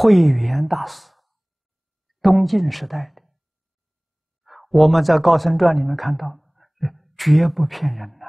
慧远大师，东晋时代的，我们在《高僧传》里面看到，绝不骗人呐。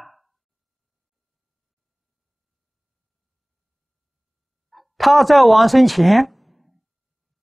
他在往生前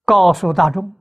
告诉大众：“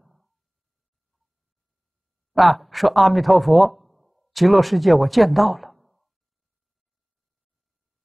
啊，说阿弥陀佛，极乐世界我见到了，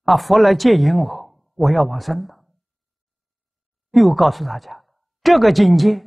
啊，佛来接引我，我要往生了。”又告诉大家。这个境界，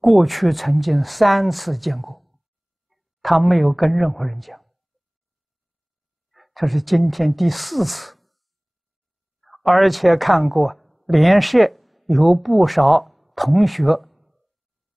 过去曾经三次见过，他没有跟任何人讲。这是今天第四次，而且看过连社有不少同学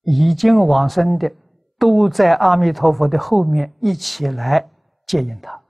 已经往生的，都在阿弥陀佛的后面一起来接引他。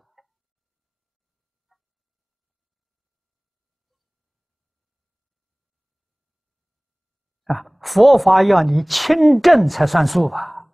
啊，佛法要你亲证才算数吧？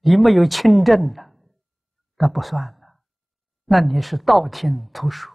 你没有亲证的，那不算了。那你是道听途说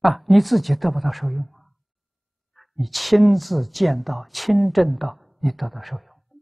啊，你自己得不到受用啊。你亲自见到、亲证到，你得到受用，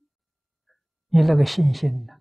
你那个信心呢，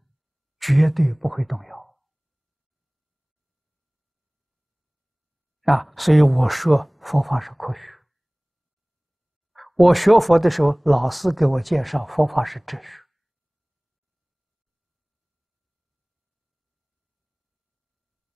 绝对不会动摇啊。所以我说，佛法是科学。我学佛的时候，老师给我介绍佛法是哲学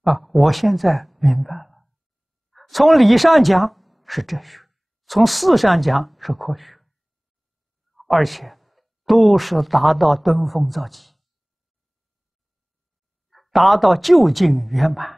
啊。我现在明白了，从理上讲是哲学，从事上讲是科学，而且都是达到登峰造极，达到究竟圆满。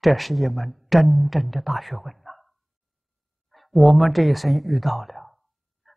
这是一门真正的大学问。我们这一生遇到了，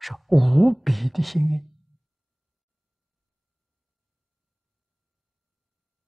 是无比的幸运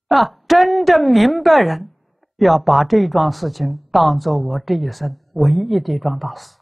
啊！真正明白人，要把这桩事情当做我这一生唯一的一桩大事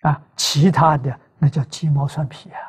啊！其他的那叫鸡毛蒜皮啊！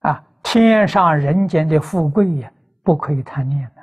啊，天上人间的富贵呀，不可以贪念的。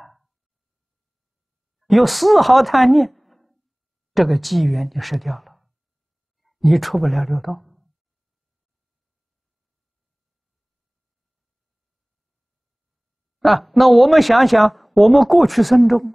有丝毫贪念，这个机缘就失掉了，你出不了六道啊！那我们想想，我们过去生中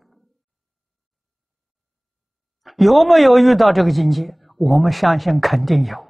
有没有遇到这个境界？我们相信肯定有。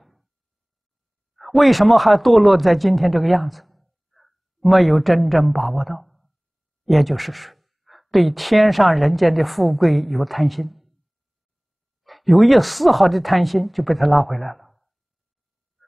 为什么还堕落在今天这个样子？没有真正把握到，也就是说。对天上人间的富贵有贪心，有一丝毫的贪心就被他拉回来了。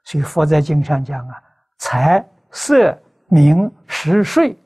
所以佛在经上讲啊，财色名食睡，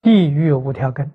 地狱五条根，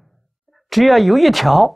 只要有一条，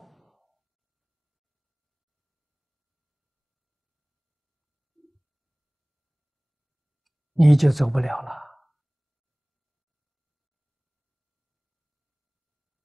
你就走不了了。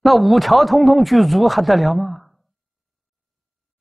那五条通通具足还得了吗？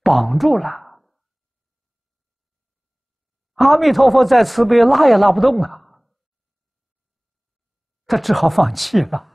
绑住了。阿弥陀佛在慈悲，拉也拉不动啊，他只好放弃了。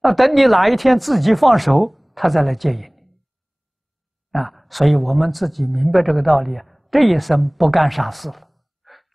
那等你哪一天自己放手，他再来接引你。啊，所以我们自己明白这个道理，这一生不干傻事了，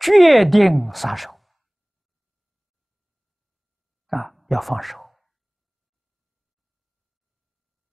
决定撒手。啊，要放手。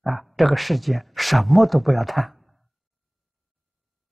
啊，这个世界什么都不要贪，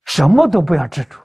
什么都不要执着。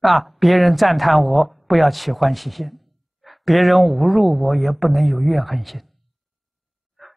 啊，别人赞叹我，不要起欢喜心；别人侮辱我，也不能有怨恨心。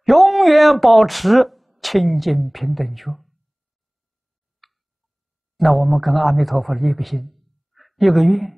永远保持清净平等觉。那我们跟阿弥陀佛一个心，一个愿，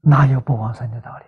哪有不往生的道理？